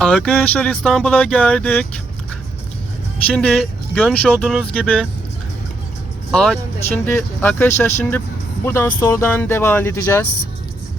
Arkadaşlar İstanbul'a geldik. Şimdi görmüş olduğunuz gibi A- şimdi arkadaşlar şimdi buradan sorudan devam edeceğiz.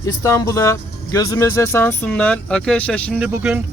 İstanbul'a gözümüze Samsunlar. Arkadaşlar şimdi bugün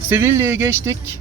Sevilla'ya geçtik.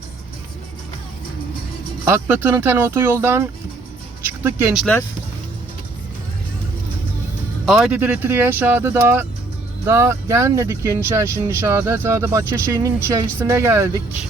Akbatı'nın tane otoyoldan çıktık gençler. Haydi diretiriye aşağıda daha daha gelmedik şimdi aşağıda. Aşağıda Bahçeşehir'in içerisine geldik.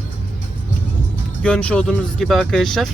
Görmüş olduğunuz gibi arkadaşlar.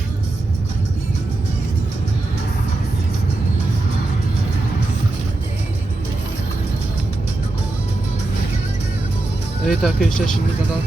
Evet arkadaşlar şimdi kadar.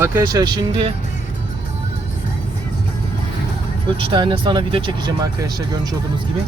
Arkadaşlar şimdi 3 tane sana video çekeceğim arkadaşlar görmüş olduğunuz gibi.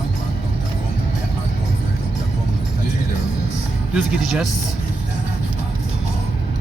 akbank.com ve akbank.com.tr düz gideceğiz.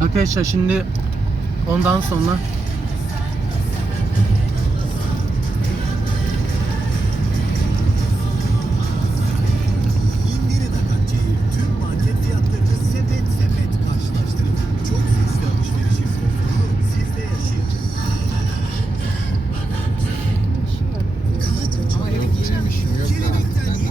Arkadaşlar şimdi ondan sonra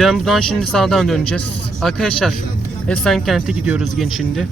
ben buradan şimdi sağdan döneceğiz. Arkadaşlar Esenkent'e gidiyoruz genç şimdi.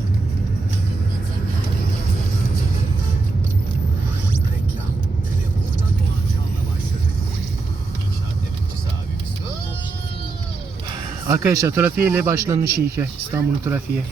Arkadaşlar trafiğiyle başlanış iyi ki İstanbul'un trafiği.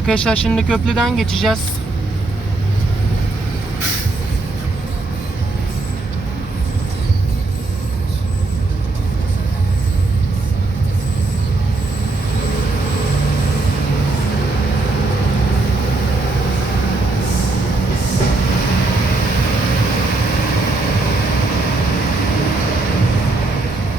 Arkadaşlar şimdi köprüden geçeceğiz.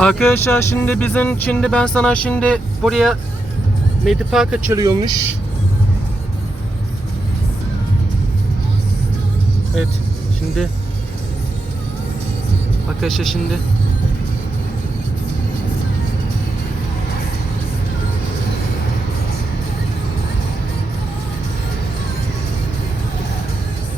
Arkadaşlar şimdi bizim şimdi ben sana şimdi buraya Medipark açılıyormuş. Evet şimdi Arkadaşlar şimdi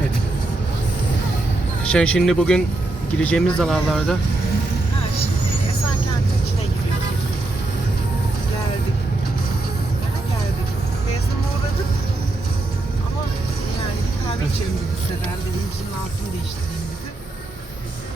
Evet. Şey şimdi bugün gireceğimiz alanlarda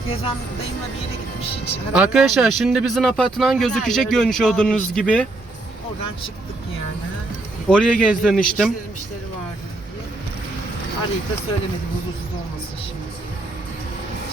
Teyzem dayımla bir yere gitmiş hiç. haber Arkadaşlar vermedi. şimdi bizim apartman gözükecek görmüş olduğunuz gibi. Oradan çıktık yani. Oraya gezdirmiştim. İşleri mişleri vardı. Arayıp da söylemedim huzursuz olmasın şimdi.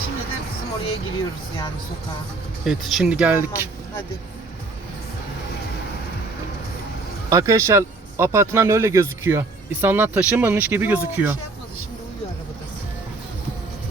Şimdi de bizim oraya giriyoruz yani sokağa. Evet şimdi geldik. Tamam, hadi. Arkadaşlar apartman öyle gözüküyor. İnsanlar taşınmamış gibi Yok, gözüküyor. Bir şey yapmadı şimdi uyuyor arabada.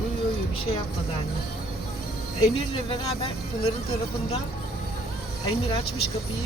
Uyuyor uyuyor bir şey yapmadı anne. Emir'le beraber Pınar'ın tarafından Emir açmış kapıyı.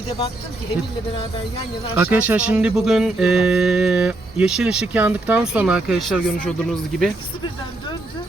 Bir de baktım ki Emir'le beraber yan yana aşağı Arkadaşlar şimdi bugün eee, yeşil ışık yandıktan sonra arkadaşlar görmüş olduğunuz gibi İkisi birden döndü.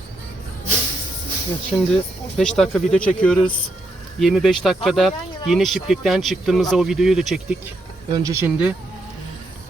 Evet, şimdi 5 dakika video çekiyoruz. 25 dakikada yeni şiplikten çıktığımızda o videoyu da çektik. Önce şimdi.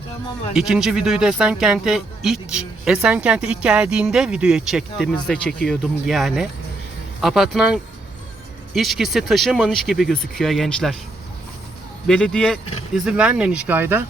Tamam anne. İkinci videoyu da Esenkent'e ilk Esenkent'e ilk geldiğinde videoyu çektiğimizde çekiyordum yani. Apartman içkisi taşımamış gibi gözüküyor gençler. Belediye izin vermemiş kayda.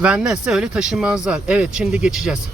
Vermezse öyle taşımazlar. Evet şimdi geçeceğiz.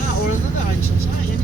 Ha orada da aynı şey. Ha yeni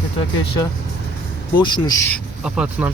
Evet arkadaşlar. Boşmuş apartman.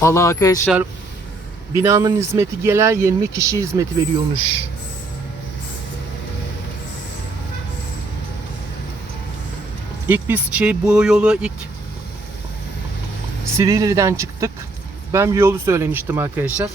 Allah arkadaşlar binanın hizmeti gelen 20 kişi hizmeti veriyormuş. İlk biz şey bu yolu ilk Silivri'den çıktık. Ben bir yolu söylemiştim arkadaşlar.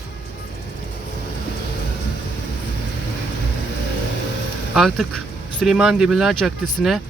Artık Süleyman Demirler Caddesi'ne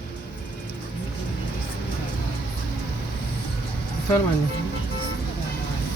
Efendim anne.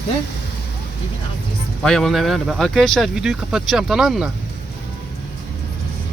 Ne? Evin adresi. Ay aman hemen ben. Arkadaşlar videoyu kapatacağım tamam mı?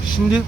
Şimdi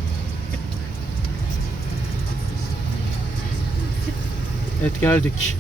Evet geldik.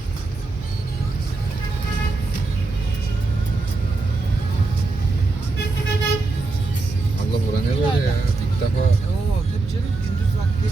Allah bura ne böyle ya? İlk defa, Oo tabii canım gündüz vakti.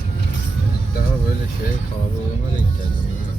ilk defa böyle şey kalabalığına denk geldim ha.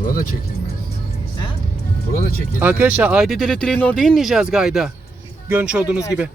Burada çekilmez. Burada çekilmez. Arkadaşlar Ayda Deletri'nin orada inmeyeceğiz gayda. Görmüş olduğunuz gibi.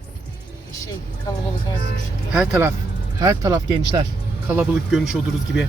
Şey kalabalık artık. Her taraf, her taraf gençler. Kalabalık görmüş olduğunuz gibi.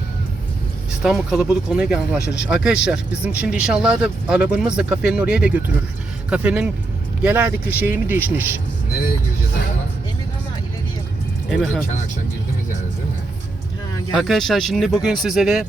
İstanbul kalabalık olmaya gelmeye başladı. Arkadaşlar bizim şimdi inşallah da arabamız da kafenin oraya da götürür. Kafenin gelerdeki şeyi mi değişmiş? Nereye gireceğiz ama? Emir ama ileriye. Emir Orada geçen akşam girdiğimiz yer değil mi? Ha. Arkadaşlar şimdi bugün sizlere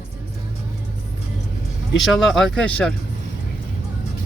inşallah arkadaşlar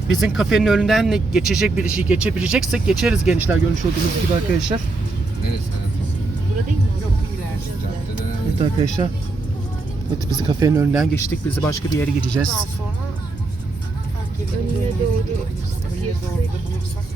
bizim kafenin önünden de geçecek bir şey geçebileceksek geçeriz gençler görmüş olduğunuz gibi arkadaşlar. Neresi hayatım? Yok ileride. Evet arkadaşlar. Evet biz kafenin önünden geçtik. Biz başka bir yere gideceğiz. Önüne doğru.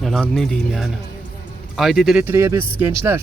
Yani ne diyeyim yani. Ayda Deletre'ye biz gençler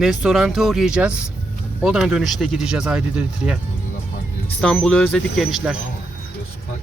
restoranta uğrayacağız. Oradan dönüşte gideceğiz burada yeri. İstanbul'u özledik gençler.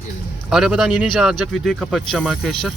Mi? Arabadan inince ancak videoyu kapatacağım arkadaşlar.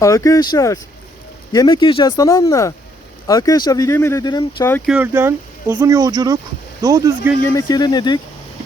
Arkadaşlar yemek yiyeceğiz tamam mı? Arkadaşlar bir yemin ederim Çayköy'den uzun yolculuk. Doğru düzgün yemek yemedik.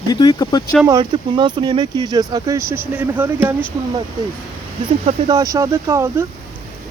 Videoyu kapatacağım artık. Bundan sonra yemek yiyeceğiz. Arkadaşlar şimdi Emirhan'a gelmiş bulunmaktayız. Bizim kafede aşağıda kaldı.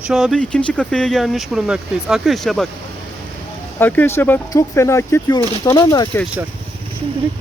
Şu anda ikinci kafeye gelmiş bulunmaktayız. Arkadaşlar bak. Arkadaşlar bak çok felaket yoruldum tamam mı arkadaşlar? Şimdilik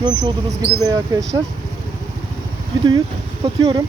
görmüş olduğunuz gibi veya arkadaşlar videoyu kapatıyorum.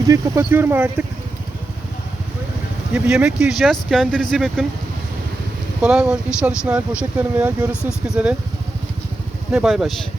Videoyu kapatıyorum artık. Bir yemek yiyeceğiz. Kendinize bakın. Kolay iş çalışmalar. Hoşça kalın veya görüşürüz üzere. Ne bay bay.